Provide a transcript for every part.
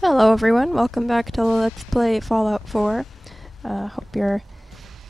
Hello everyone, welcome back to Let's Play Fallout 4. Uh, hope you're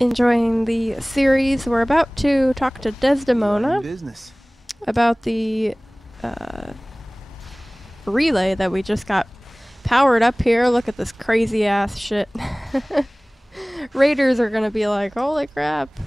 enjoying the series. We're about to talk to Desdemona Business. about the uh, relay that we just got powered up here. Look at this crazy ass shit. Raiders are gonna be like, holy crap,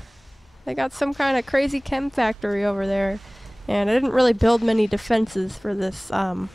they got some kind of crazy chem factory over there. And I didn't really build many defenses for this um,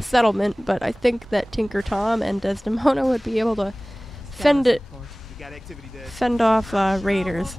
settlement, but I think that Tinker Tom and Desdemona would be able to fend it, We got activity there. fend off uh, raiders.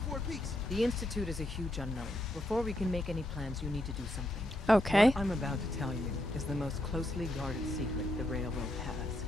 The Institute is a huge unknown. Before we can make any plans, you need to do something. Okay. What I'm about to tell you is the most closely guarded secret the Railroad has.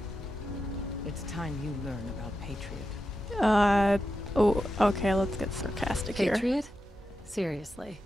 It's time you learn about Patriot. Uh, oh, okay, let's get sarcastic here. Patriot? Seriously.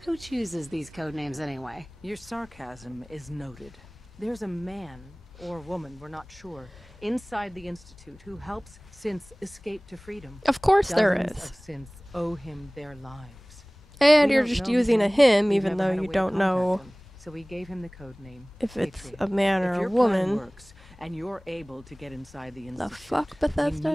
Who chooses these code names anyway? Your sarcasm is noted. There's a man, or woman, we're not sure, inside the Institute who helps synths escape to freedom. Of course there Dozens is. of synths owe him their lives. And We you're just using a him. him, even though you don't know him, So we gave him the code name. if it's Patriot. a man or a woman. works and you're able to get inside the institute. The fuck, we Bethesda?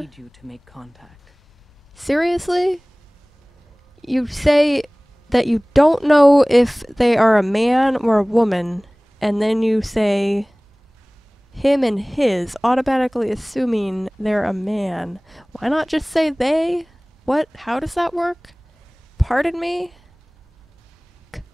need you to make contact. Seriously? You say that you don't know if they are a man or a woman, and then you say him and his, automatically assuming they're a man. Why not just say they? What? How does that work? Pardon me?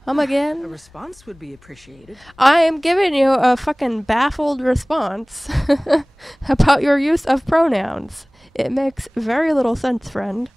Come again? A again? response would be appreciated. I am giving you a fucking baffled response about your use of pronouns. It makes very little sense, friend.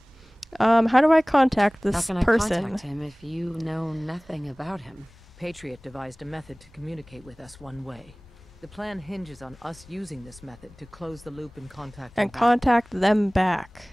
Um, how do I contact How this can I person? contact him if you know nothing about him? Patriot devised a method to communicate with us one way. The plan hinges on us using this method to close the loop and contact and them back. contact them back.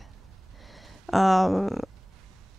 Um,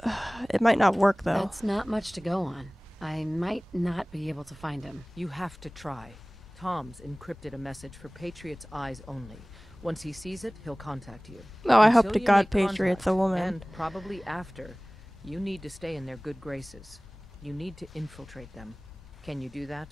it might not work though. That's not much to go on. I might not be able to find him. You have to try. Tom's encrypted a message for Patriot's eyes only. Once he sees it, he'll contact you. oh, I hope to God make Patriot's a woman. And probably after, you need to stay in their good graces. You need to infiltrate them. Can you do that?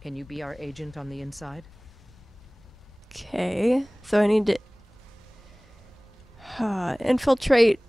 Can you be our agent on the inside? Okay, so I need to uh, infiltrate.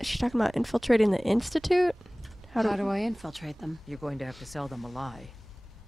Is she talking about infiltrating the institute? How, do, I infiltrate them? You're going to have to sell them a lie.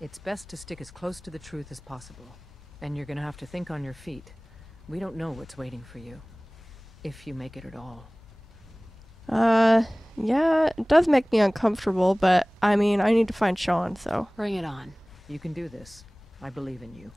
It's best to stick as close to the truth as possible. And you're going to have to think on your feet. We don't know what's waiting for you. If you make it at all. Uh, yeah, it does make me uncomfortable, but I mean, I need to find Sean, so. Bring it on. You can do this. I believe in you.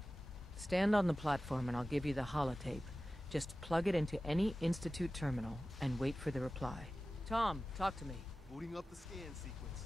Stand on the platform and I'll give you the holotape. Just plug it into any Institute terminal and wait for the reply. Tom, talk to me. Booting up the scan sequence.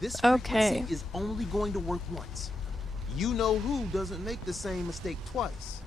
This Okay. frequency is only going to work once. You know who doesn't make the same mistake twice.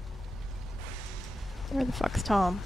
Where the fuck's Tom?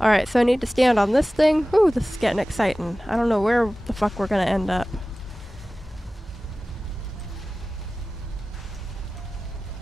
Alright, so I need to stand on this thing. Ooh, this is getting exciting. I don't know where the fuck we're gonna end up.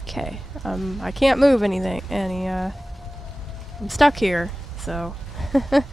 Okay, um, I can't move anything, any, uh, I'm stuck here, so.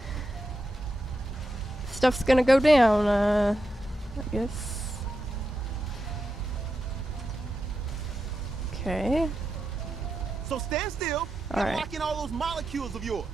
Stuff's gonna go down, uh, I guess. Okay, So stand still and All right. lock in all those molecules of yours.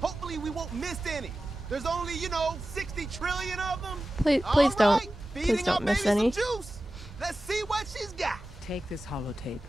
Hopefully we won't miss any. There's only, you know, 60 trillion of them. please, All please don't, right, please don't miss any. Juice. Let's see what she's got. Take this holotape.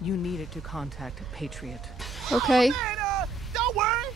You need it to contact a Patriot. Okay. Oh, man, uh, don't worry.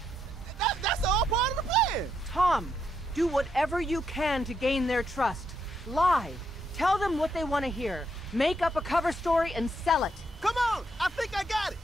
That, that's all part of the plan. Tom, do whatever you can to gain their trust. Lie. Tell them what they want to hear. Make up a cover story and sell it. Come on, I think I got it.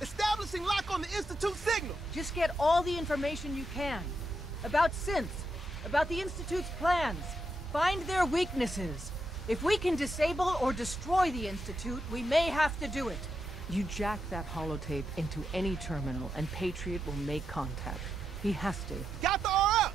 Establishing lock on the Institute signal. Just get all the information you can. About synths, about the Institute's plans. Find their weaknesses. If we can disable or destroy the Institute, we may have to do it. You jack that holotape into any terminal and Patriot will make contact. He has to. Got the RL.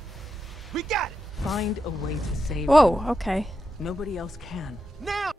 We got it. Find a way to save Whoa, him. okay. Nobody else can. Now,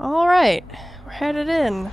Alright, we're headed in.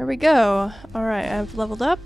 Here we go. Alright, I've leveled up.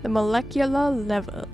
The molecular level.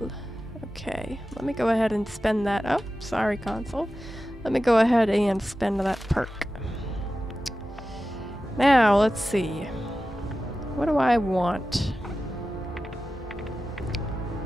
Okay, let me go ahead and spend that. Oh, sorry, console. Let me go ahead and spend that perk. Now, let's see. What do I want?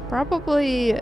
Probably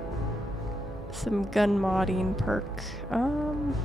some gun modding perk. Um,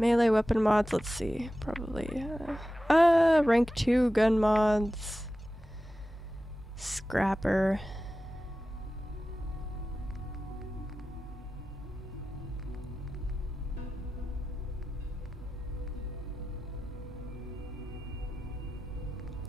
melee weapon mods, let's see. Probably. Uh, uh, rank 2 gun mods. Scrapper.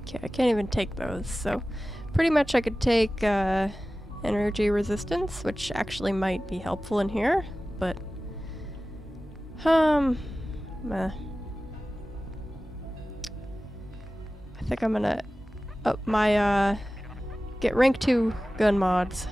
Okay, I can't even take those, so pretty much I could take uh, energy resistance, which actually might be helpful in here, but um, meh. I think I'm gonna up my uh, get rank 2 gun mods.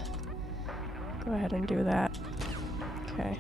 Go ahead and do that. Okay.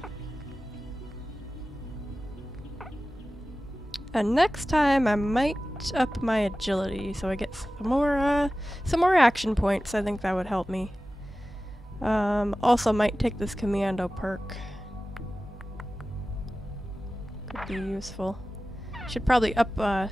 And next time I might up my agility so I get some more uh, some more action points. I think that would help me. Um, also might take this commando perk. Could be useful. Should probably up uh,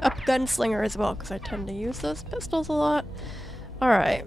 up gunslinger as well because I tend to use those pistols a lot. All right.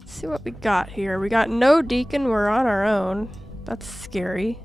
Let's see what we got here. We got no deacon. We're on our own. That's scary.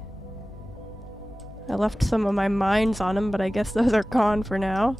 I left some of my mines on him, but I guess those are gone for now.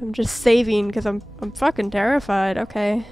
I'm just saving because I'm I'm fucking terrified. Okay.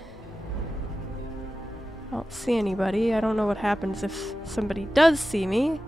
I don't see anybody. I don't know what happens if somebody does see me.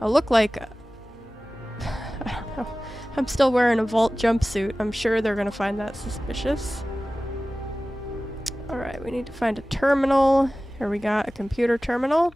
I'll look like I don't know. I'm still wearing a vault jumpsuit. I'm sure they're gonna find that suspicious. Alright, we need to find a terminal. Here we got a computer terminal.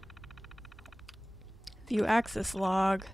View access log.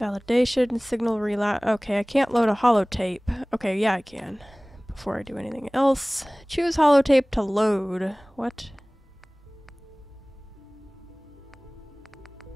Validation, signal relay. Okay, I can't load a holotape. Okay, yeah, I can. Before I do anything else. Choose holotape to load. What?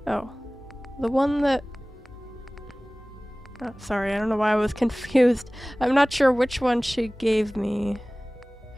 Oh. The one that... Oh, sorry, I don't know why I was confused. I'm not sure which one she gave me.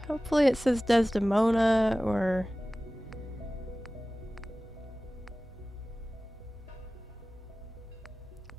Hopefully it says Desdemona or...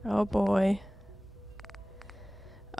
Oh boy.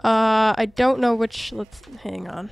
Uh, I don't know which, let's, hang on.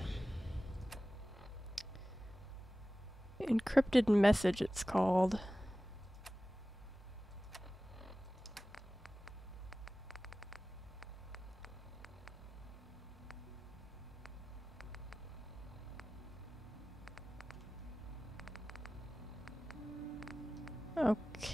Encrypted message it's called.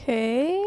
Okay.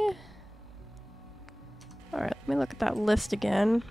Alright, let me look at that list again.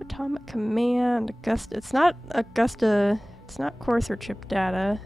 Atomic Command, Augusta. It's not Augusta. It's not Courser chip data.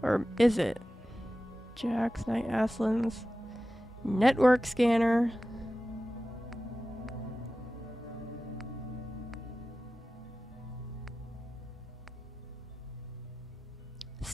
Or is it? Jax, Night Aslans. Network scanner.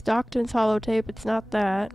Stockton's holotape, it's not that.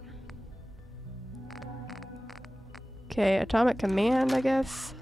Okay, Atomic Command, I guess.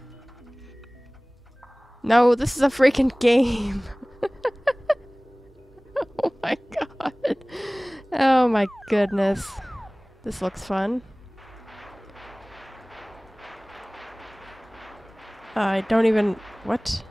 No, this is a freaking game. oh my god. Oh my goodness. This looks fun. I don't even... What?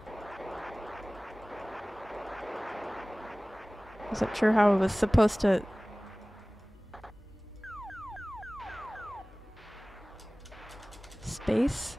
Wasn't sure how I was supposed to space?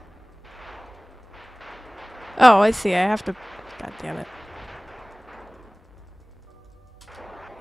Oh, I see. I have to... God damn it.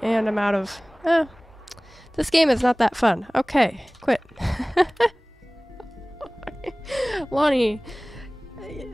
And I'm out of... Eh. This game is not that fun. Okay, quit. Launie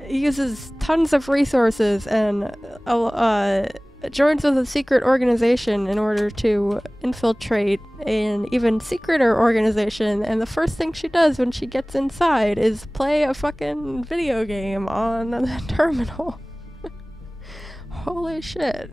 uses tons of resources and uh, joins with a secret organization in order to infiltrate an even secreter organization. And the first thing she does when she gets inside is play a fucking video game on the terminal. Holy shit.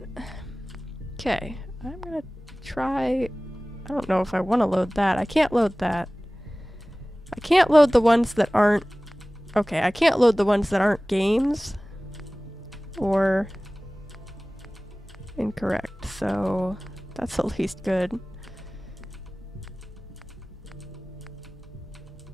Okay, I'm gonna try. I don't know if I want to load that. I can't load that. I can't load the ones that aren't. Okay, I can't load the ones that aren't games, or incorrect. So that's at least good.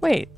Wait.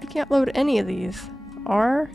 I can't load any of these. R?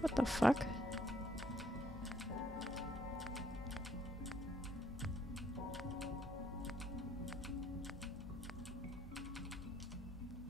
What the fuck?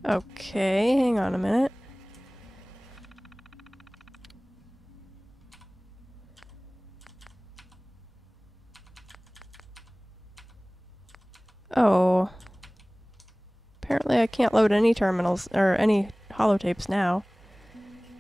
Okay, hang on a minute. Oh. Apparently I can't load any terminals, or any holotapes now.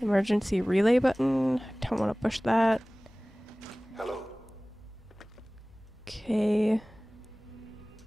Emergency relay button. Don't want to push that. Hello. Okay.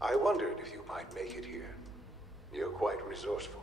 I wondered if you might make it here. You're quite resourceful.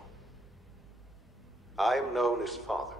I'm known as Father.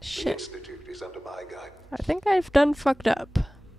The Institute is under my guidance. I think I've done fucked up.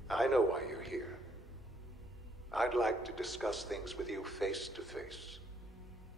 I know why you're here. I'd like to discuss things with you face to face.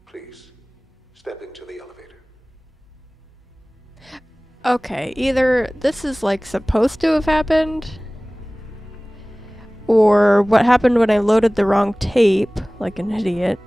Please, step into the elevator. Okay, either this is like supposed to have happened, or what happened when I loaded the wrong tape, like an idiot,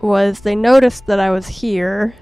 was they noticed that I was here,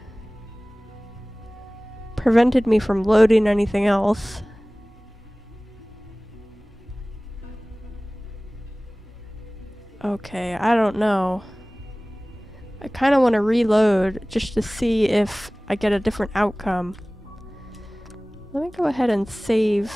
prevented me from loading anything else. Okay, I don't know. I kind of want to reload just to see if I get a different outcome. Let me go ahead and save.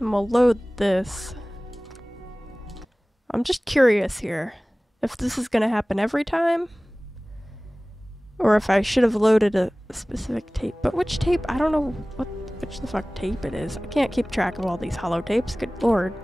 And we'll load this. I'm just curious here if this is going to happen every time or if I should have loaded a specific tape. But which tape? I don't know what which the fuck tape it is. I can't keep track of all these holotapes. Good lord.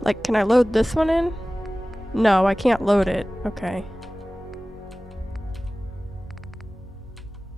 Like, can I load this one in? No, I can't load it. Okay.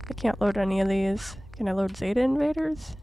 I can't load any of these. Can I load Zeta Invaders?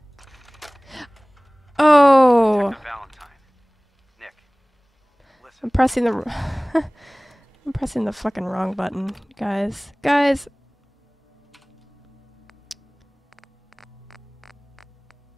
Pressing the... I'm pressing the fucking wrong button, guys. Guys!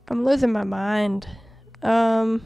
I'm losing my mind. Um...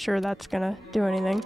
sure that's gonna do anything.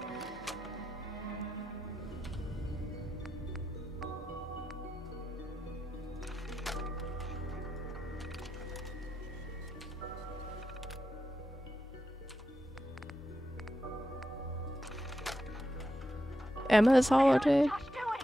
Emma's holotape? Josh doing?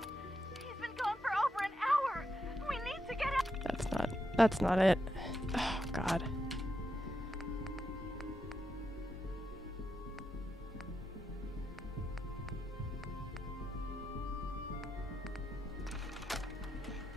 He's been gone for over an hour. We need to get out. That's not that's not it.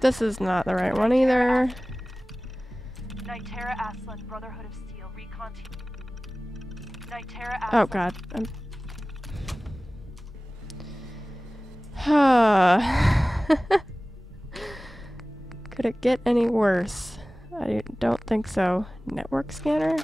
This is not the right one either. Nitera Aslan, Brotherhood of Steel, recon team. Oh, Aslan. Oh god. Could it get any worse? I don't think so. Network scanner?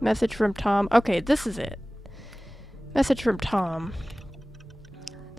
Message from Tom. Okay, this is it. Message from Tom.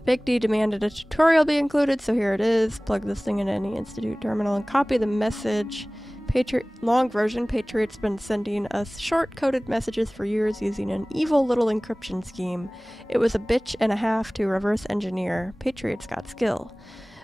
Big D demanded a tutorial be included, so here it is. Plug this thing into any Institute terminal and copy the message. Patriot long version Patriot's been sending us short-coded messages for years using an evil little encryption scheme. It was a bitch and a half to reverse engineer. Patriot's got skill.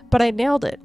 But I nailed it.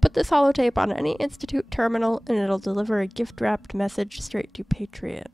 Put this holotape on any Institute terminal and it'll deliver a gift-wrapped message straight to Patriot.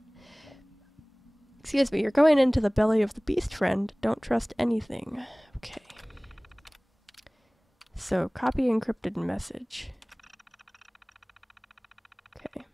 Excuse me, you're going into the belly of the beast, friend. Don't trust anything. Okay. So, copy encrypted message. Okay.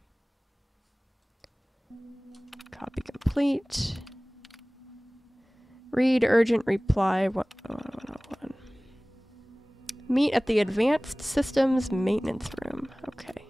Copy complete. Read urgent reply. One, oh, one, oh, one. Meet at the Advanced Systems Maintenance Room. Okay.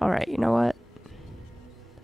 Alright, you know what?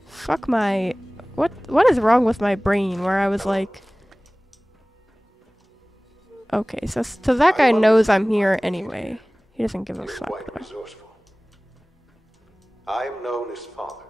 Fuck my... What What is wrong with my brain where I was like... Okay, so, so that guy knows I'm here anyway. He doesn't give a fuck quite though. resourceful. I am known as Father.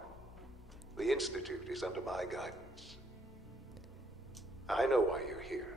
The Institute is under my guidance. I know why you're here.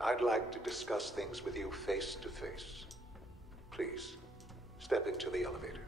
I'd like to discuss things with you face to face. Please, step into the elevator.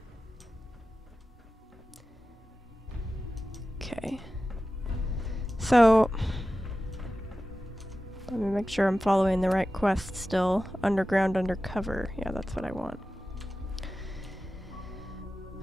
Okay. So, let me make sure I'm following the right quest still. Underground undercover. Yeah, that's what I want.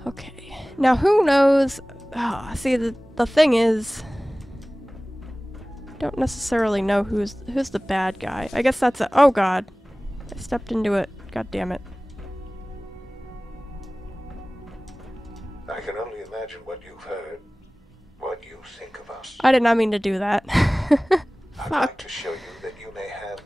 Okay. Now, who knows? Ah, see, the the thing is, I don't necessarily know who's who's the bad guy. I guess that's a. Oh God, I stepped into it. God damn it. I can only imagine what you've heard, what you think of us. I did not mean to do that. I'd like Fuck. to show you that you may have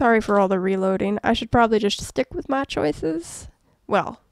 Sorry for all the reloading. I should probably just stick with my choices. Well,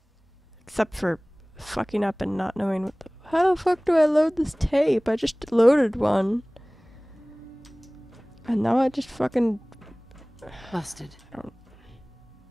except for fucking up and not knowing what the. How the fuck do I load this tape? I just loaded one. And now I just fucking. Busted.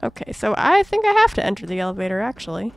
Okay, so I think I have to enter the elevator actually.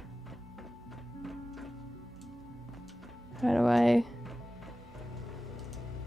How do I.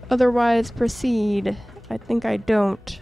Otherwise proceed? I think I don't.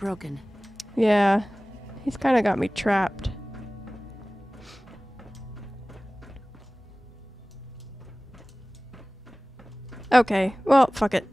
Broken. Yeah, he's kind of got me trapped. Okay, well, fuck it.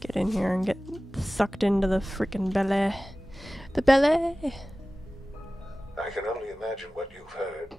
Get in here and get sucked into the freaking belly. The belly! I can only imagine what you've heard,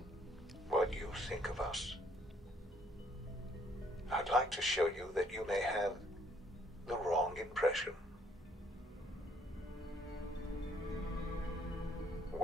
what you think of us. I'd like to show you that you may have the wrong impression.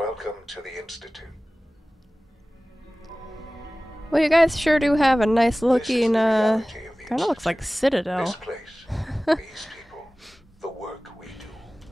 Welcome to the Institute. Well, you guys sure do have a nice looking, uh. reality of looks like Citadel. This place, these people, the work we do.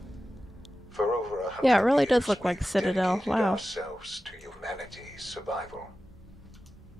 For over a hundred Yeah, it really does look like Citadel. Wow. ourselves to humanity's survival.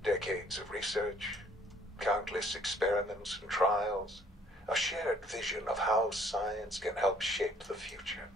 Decades of research, countless experiments and trials, a shared vision of how science can help shape the future.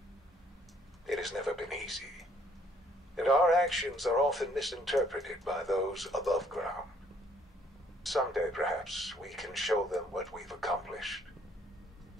It has never been easy, and our actions are often misinterpreted by those above ground. Someday, perhaps, we can show them what we've accomplished.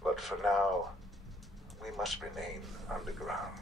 But for now, we must remain underground.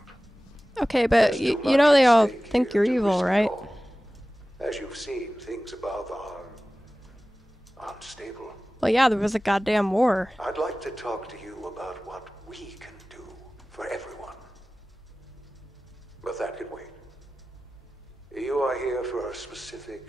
Okay, but There's y- too you know they all think you're evil, right? all. As you've seen, things above are unstable. Well, yeah, there was a goddamn war. I'd like to talk to you about what we can do for everyone. But that can wait. You are here for a specific,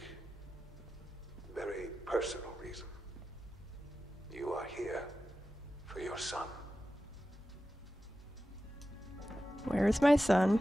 very personal reason. You are here for your son. Where's my son?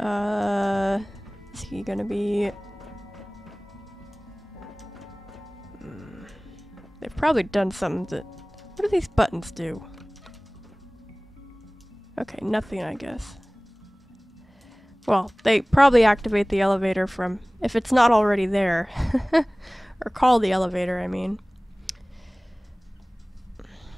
Uh, is he gonna be? Hmm. They've probably done something that. What do these buttons do? Okay, nothing, I guess. Well, they probably activate the elevator from if it's not already there, or call the elevator. I mean.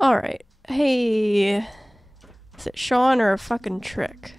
Alright. Hey. Is it Sean or a fucking trick?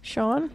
Sean?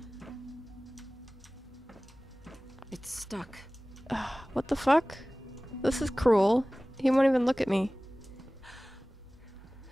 It's stuck. What the fuck? This is cruel. He won't even look at me.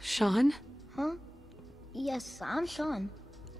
Sean? Huh? Yes, I'm Sean.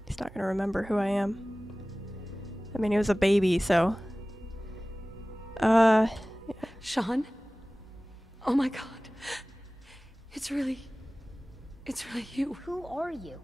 He's not gonna remember who I am. I mean, he was a baby, so. Uh, Sean? Oh my god. It's really. It's really you. Who are you?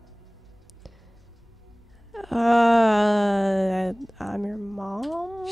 Uh, I'm your mom.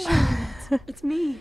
It's me.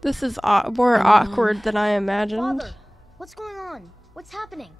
this is au- more I'm awkward than I imagined. Father, what's going on? What's happening?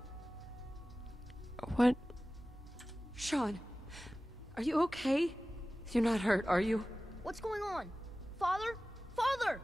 What? Sean, are you okay? You're not hurt, are you? What's going on? Father? Father!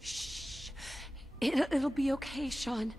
Shh. It, it'll be okay, Sean.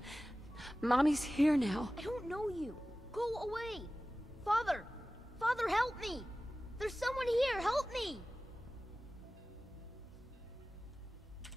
Mommy's here now. I don't know you. Go away. Father! Father, help me! There's someone here. Help me!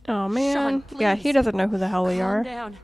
Oh man. yeah, he doesn't know who the hell we Calm are. down.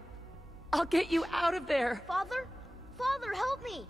I'll get you out of there. Father? Father, help me!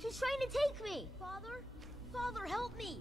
She's trying to take me! Father? Father, help me!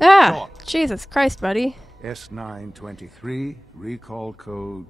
Ah! Talk. Jesus Christ, buddy. S923, recall code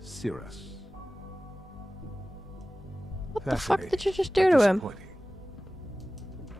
Cirrus. What the fuck did you just do to him?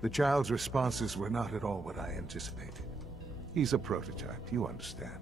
The child's responses were not at all what I anticipated. He's a prototype, you understand.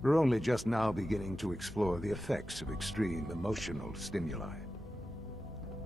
We're only just now beginning to explore the effects of extreme emotional stimuli.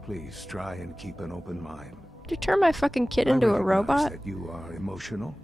Please try and keep an open mind. Did you turn my fucking kid into a robot? that you are emotional,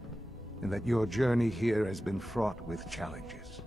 and that your journey here has been fraught with challenges.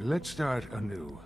Let's start anew.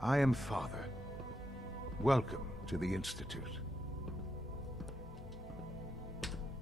I am Father. Welcome to the Institute.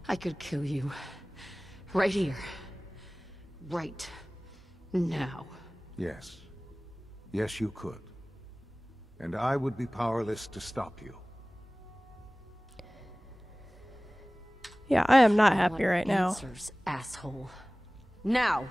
I could kill you. Right here. Right. Now. Yes. Yes, you could. And I would be powerless to stop you. Yeah, I am not happy Want right now. Answers, asshole. Now.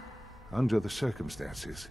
Under the circumstances,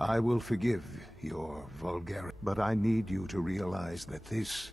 I will forgive your vulgarity, but I need you to realize that this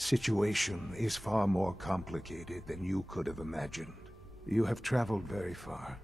situation is far more complicated than you could have imagined. You have traveled very far,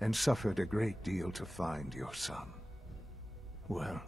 and suffered a great deal to find your son. Well,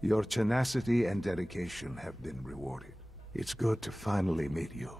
your tenacity and dedication have been rewarded. It's good to finally meet you,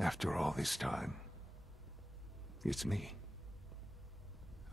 after all this time. It's me.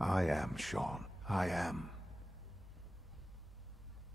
I am Sean. I am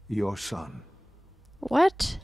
your son. What?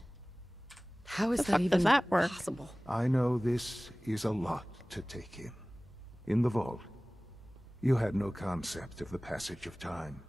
How is The that even that work? possible? I know this is a lot to take in. In the vault, you had no concept of the passage of time.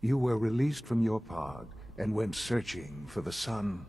You were released from your pod and went searching for the son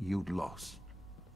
you'd lost.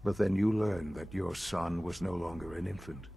But then you learned that your son was no longer an infant,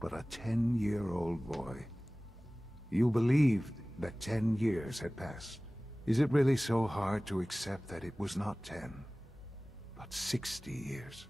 but a ten-year-old boy. You believed that ten years had passed. Is it really so hard to accept that it was not ten, but sixty years?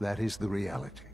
That is the reality.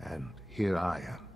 And here I am.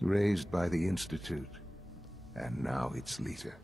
Raised by the Institute, and now its leader.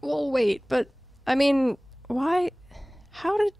Well, wait, but I mean, why? How did?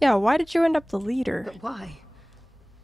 Yeah, why did you end up the leader? But why?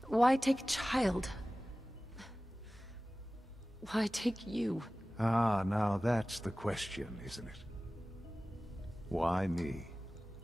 Why take a child? Why take you? Ah, now that's the question, isn't it? Why me?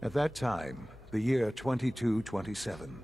At that time, the year 2227,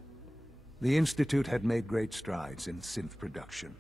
the Institute had made great strides in synth production.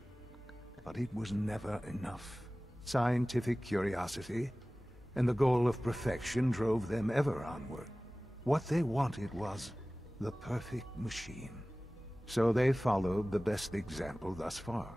But it was never enough. Scientific curiosity and the goal of perfection drove them ever onward. What they wanted was the perfect machine. So they followed the best example thus far.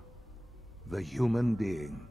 The human being.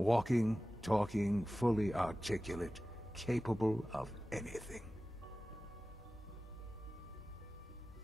Walking, talking, fully articulate, capable of anything.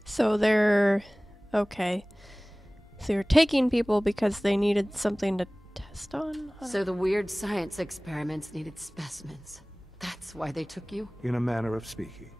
So they're okay. So you're taking people because they needed something to test on. So the weird science experiments needed specimens. That's why they took you? In a manner of speaking.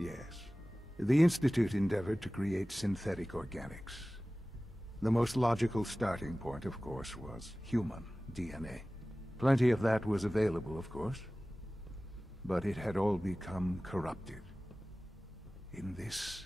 Yes. The Institute endeavored to create synthetic organics. The most logical starting point, of course, was human DNA. Plenty of that was available, of course. But it had all become corrupted. In this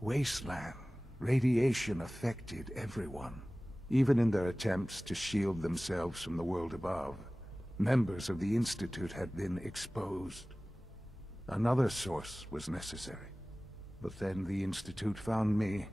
wasteland, radiation affected everyone. Even in their attempts to shield themselves from the world above, members of the Institute had been exposed. Another source was necessary. But then the Institute found me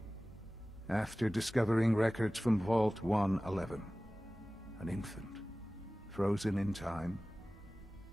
after discovering records from Vault 111. An infant, frozen in time,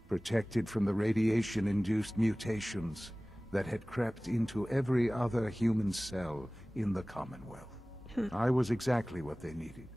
protected from the radiation-induced mutations that had crept into every other human cell in the Commonwealth. Hmm. I was exactly what they needed.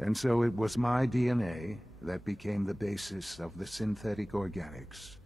And so it was my DNA that became the basis of the synthetic organics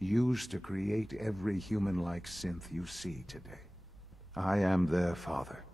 used to create every human-like synth you see today. I am their father.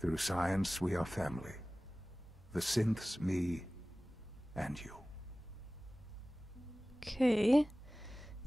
Through science, we are family. The synths, me, and you. Okay.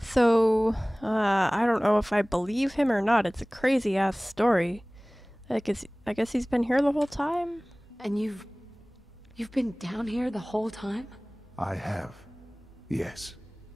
So, uh, I don't know if I believe him or not. It's a crazy ass story. I guess, I guess he's been here the whole time? And you've... You've been down here the whole time? I have. Yes.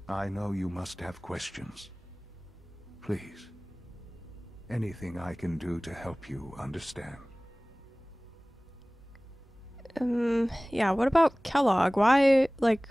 I know you must have questions. Please. Anything I can do to help you understand. Um, yeah, what about Kellogg? Why, like...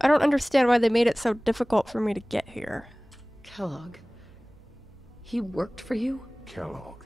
I don't understand why they made it so difficult for me to get here. Kellogg. He worked for you? Kellogg.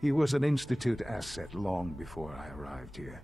He was an Institute asset long before I arrived here.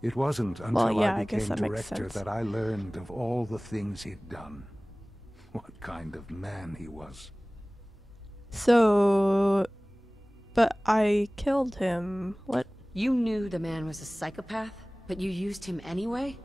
It wasn't until Well, yeah, I I became that director that I learned of all the things he'd done. What kind of man he was. So... But I killed him. What? You knew the man was a psychopath, but you used him anyway?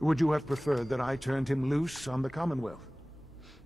Would you have preferred that I turned him loose on the Commonwealth?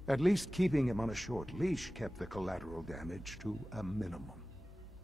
At least keeping him on a short leash kept the collateral damage to a minimum.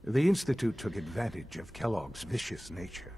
The Institute took advantage of Kellogg's vicious nature.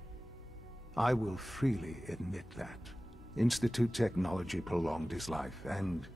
I will freely admit that. Institute technology prolonged his life, and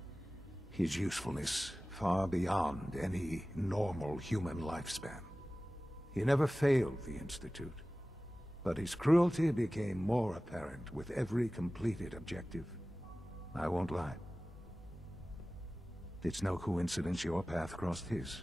his usefulness far beyond any normal human lifespan. He never failed the Institute, but his cruelty became more apparent with every completed objective. I won't lie. It's no coincidence your path crossed his.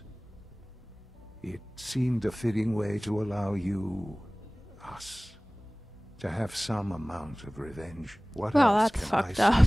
It seemed a fitting way to allow you, us, to have some amount of revenge. What Well, else that's can I fucked up.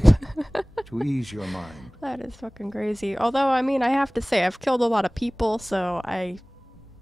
say to ease your mind? That is fucking crazy. Although, I mean, I have to say, I've killed a lot of people, so I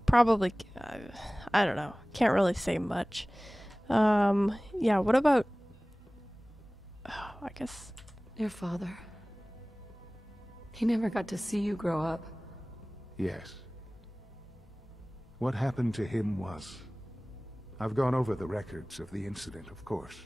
probably, uh, I don't know, can't really say much. Um, yeah, what about, oh, I guess, Your father. He never got to see you grow up. Yes. What happened to him was... I've gone over the records of the incident, of course.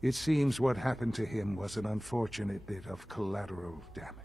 It seems what happened to him was an unfortunate bit of collateral damage.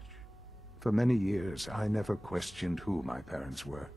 For many years, I never questioned who my parents were.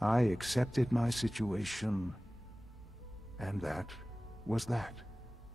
I accepted my situation, and that was that.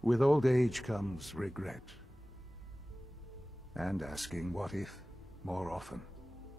With old age comes regret. And asking what if more often.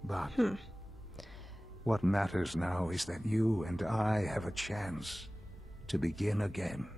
But hmm. What matters now is that you and I have a chance to begin again.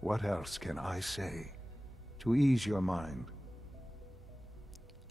What else can I say to ease your mind?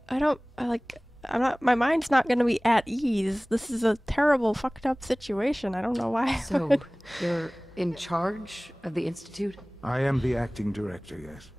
I don't, I like, I'm not, my mind's not gonna be at ease. This is a terrible, fucked up situation. I don't know why. So, you're in charge of the Institute? I am the acting director, yes.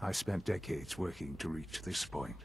I spent decades working to reach this point.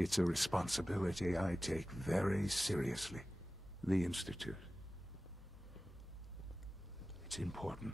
It's a responsibility I take very seriously. The Institute. It's important.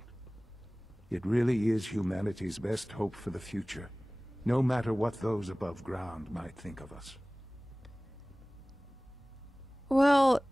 It really is humanity's best hope for the future, no matter what those above ground might think of us. Well,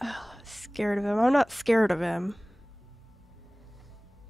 scared of him. I'm not scared of him.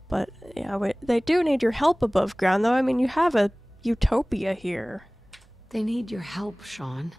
But yeah, they do need your help above ground, though. I mean, you have a utopia here. They need your help, Sean.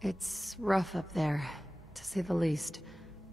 It's rough up there, to say the least.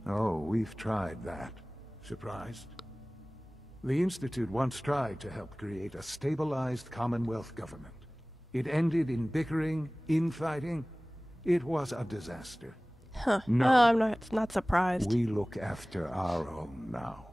Oh, we've tried that. Surprised? The Institute once tried to help create a stabilized Commonwealth government. It ended in bickering, infighting. It was a disaster. Huh. No. Well, I'm not not surprised. We look after our own now.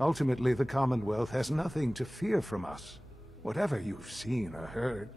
Ultimately, the Commonwealth has nothing to fear from us. Whatever you've seen or heard,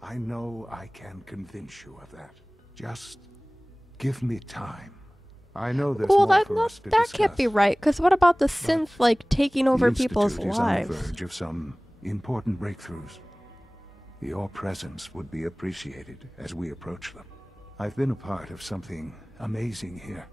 I know I can convince you of that. Just give me time. I know there's well, more that for not, us to that can't be right. Because what about the synth like taking over the people's Institute is on the verge of some important breakthroughs. Your presence would be appreciated as we approach them. I've been a part of something amazing here.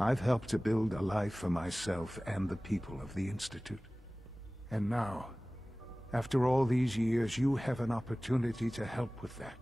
I've helped to build a life for myself and the people of the Institute. And now, after all these years, you have an opportunity to help with that.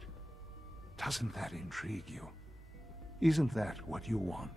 Doesn't that intrigue you? Isn't that what you want?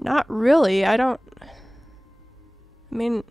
Not really. I don't. I mean.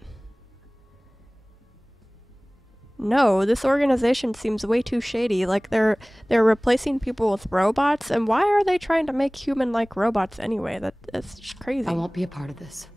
No, this organization seems way too shady. Like they're they're replacing people with robots, and why are they trying to make human-like robots anyway? That that's just crazy. I won't be a part of this.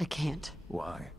I can't. Why?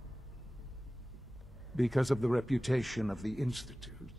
Because of the reputation of the Institute.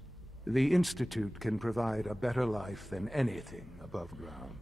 The Institute can provide a better life than anything above ground.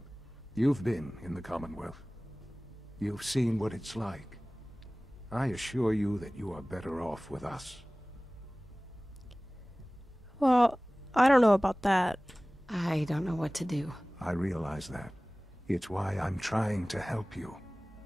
You've been in the Commonwealth. You've seen what it's like. I assure you that you are better off with us. Well, I don't know about that. I don't know what to do. I realize that. It's why I'm trying to help you.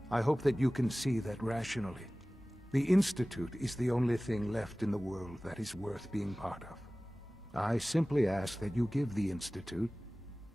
I hope that you can see that rationally. The Institute is the only thing left in the world that is worth being part of. I simply ask that you give the Institute,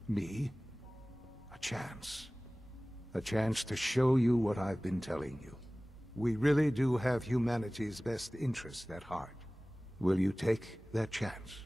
me, a chance. A chance to show you what I've been telling you. We really do have humanity's best interest at heart. Will you take that chance?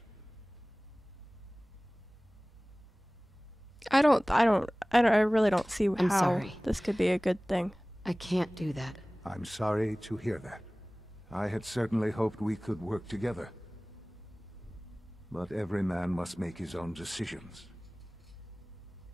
I don't. I don't. I don't. I really don't see I'm how sorry. this could be a good thing. I can't do that. I'm sorry to hear that. I had certainly hoped we could work together. But every man must make his own decisions.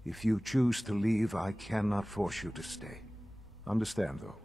If you choose to leave, I cannot force you to stay. Understand, though,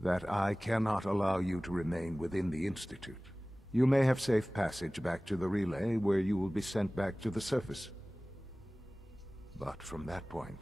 that I cannot allow you to remain within the Institute. You may have safe passage back to the relay, where you will be sent back to the surface. But from that point,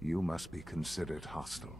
you must be considered hostile.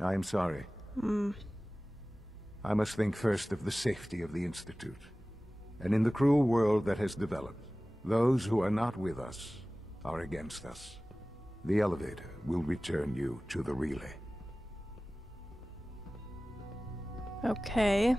I am sorry. Hmm. I must think first of the safety of the Institute. And in the cruel world that has developed, those who are not with us are against us. The elevator will return you to the relay. Okay.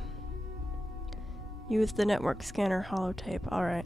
Use the network scanner holotape. Alright.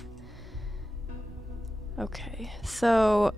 Okay, so.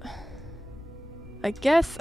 I guess.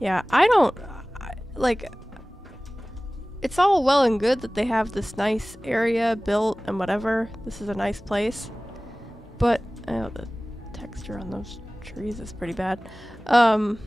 Yeah, I don't. Like. It's all well and good that they have this nice area built and whatever. This is a nice place. But. Oh, the texture on those trees is pretty bad. Um.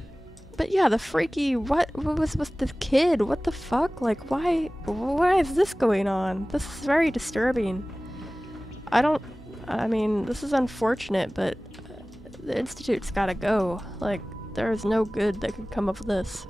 But yeah, the freaky what what was with the kid? What the fuck? Like why why is this going on? This is very disturbing. I don't I mean, this is unfortunate, but the institute's got to go. Like there is no good that could come of this.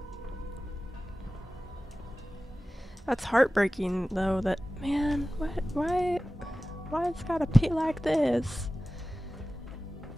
That's heartbreaking though that man, what why why it's got to be like this?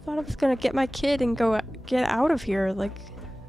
Thought I was to get my kid and go get out of here like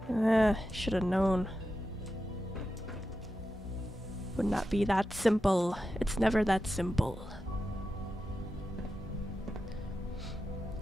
Eh, should have known. Would not be that simple. It's never that simple.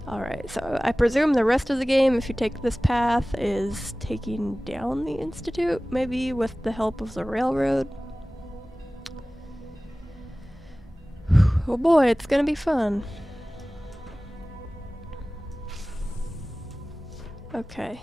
Alright, so I presume the rest of the game, if you take this path, is taking down the Institute, maybe with the help of the railroad. Oh boy, it's gonna be fun. Okay.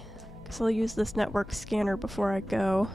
So I'll use this network scanner before I go.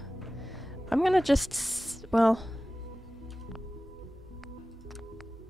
I'm gonna just, well,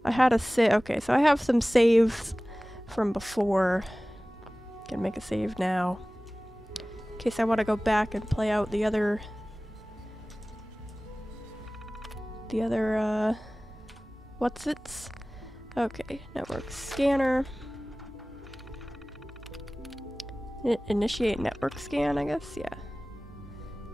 I had a save. Okay, so I have some saves from before. Can make a save now, in case I want to go back and play out the other, the other, uh, what's its? Okay, network scanner. Initiate network scan, I guess? Yeah.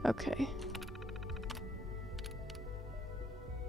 Okay.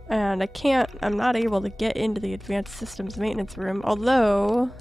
And I can't, I'm not able to get into the advanced systems maintenance room, although...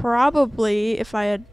Probably if I had...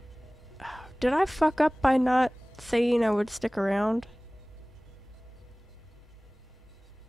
Did I fuck up by not saying I would stick around?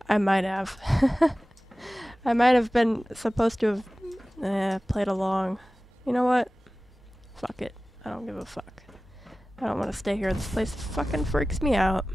I might have. I might have been supposed to have eh, played along. You know what? Fuck it. I don't give a fuck. I don't want to stay here. This place fucking freaks me out.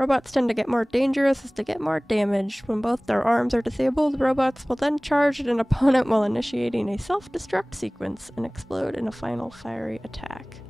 Robots tend to get more dangerous as they get more damaged. When both their arms are disabled, robots will then charge at an opponent while initiating a self-destruct sequence and explode in a final fiery attack.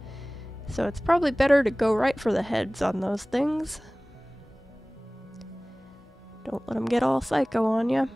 So it's probably better to go right for the heads on those things. Don't let them get all psycho on you.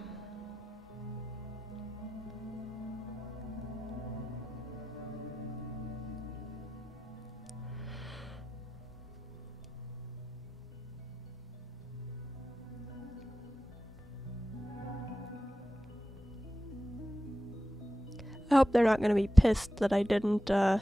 I hope they're not going to be pissed that I didn't uh,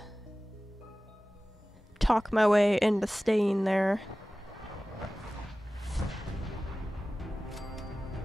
talk my way into staying there.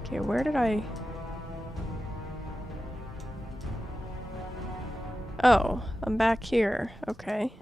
Okay, where did I... Oh, I'm back here. Okay.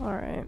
Alright.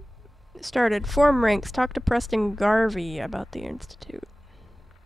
Started. Form ranks. Talk to Preston Garvey about the Institute.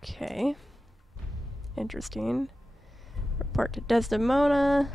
Okay. Interesting. Report to Desdemona.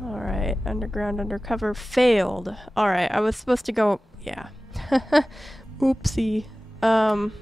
Alright, underground undercover failed. Alright, I was supposed to go yeah. Oopsie. Um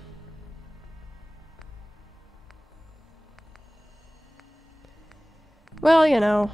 Well, you know.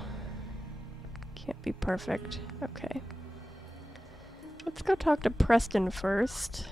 Can't be perfect. Okay. Let's go talk to Preston first.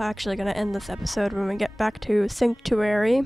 Actually gonna end this episode when we get back to Sanctuary.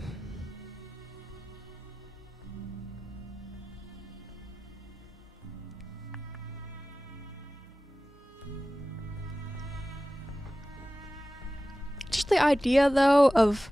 Just the idea though of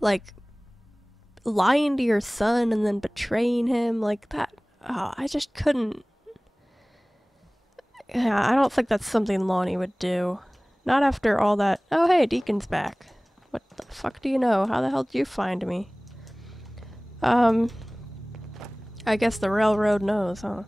like lying to your son and then betraying him like that oh, I just couldn't yeah, I don't think that's something Launie would do. Not after all that. Oh, hey, Deacon's back. What the fuck do you know? How the hell did you find me? Um, I guess the railroad knows, huh?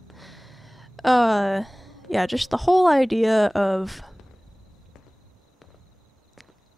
Uh, yeah, just the whole idea of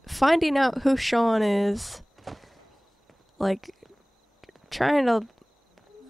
finding out who Shaun is, like, trying to,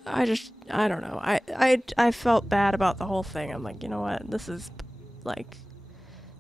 I just, I don't know. I, I, I felt bad about the whole thing. I'm like, you know what? This is, like,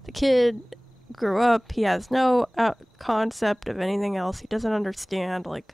the kid grew up. He has no uh, concept of anything else. He doesn't understand, like,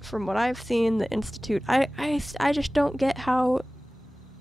from what I've seen, the Institute, I, I, I just don't get how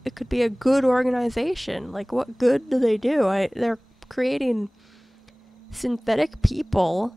it could be a good organization. Like, what good do they do? I, they're creating synthetic people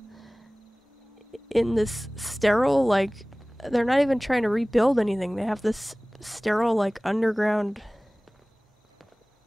in this sterile, like, they're not even trying to rebuild anything. They have this sterile, like, underground,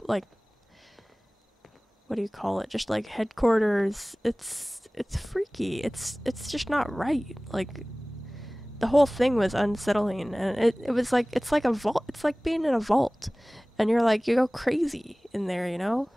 like, what do you call it? Just like headquarters. It's it's freaky. It's it's just not right. Like the whole thing was unsettling and it, it was like it's like a vault it's like being in a vault and you're like you go crazy in there, you know?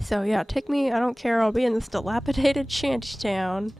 So yeah, take me, I don't care, I'll be in this dilapidated shantytown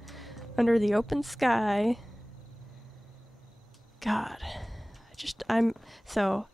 under the open sky. God. I just I'm so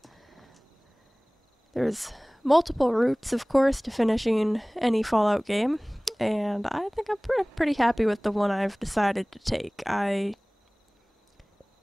there's multiple routes, of course, to finishing any Fallout game, and I think I'm pre pretty happy with the one I've decided to take. I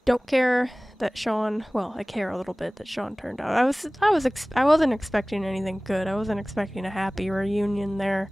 don't care that Shaun, well, I care a little bit that Shaun turned out. I was I was I wasn't expecting anything good. I wasn't expecting a happy reunion there,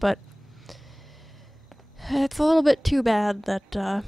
but it's a little bit too bad that uh,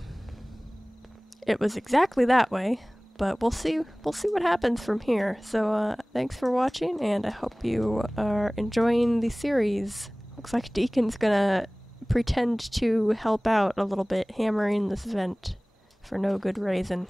it was exactly that way but we'll see we'll see what happens from here. So uh, thanks for watching, and I hope you are enjoying the series. Looks like Deacon's gonna pretend to help out a little bit, hammering this vent for no good reason.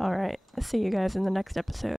Alright, see you guys in the next episode.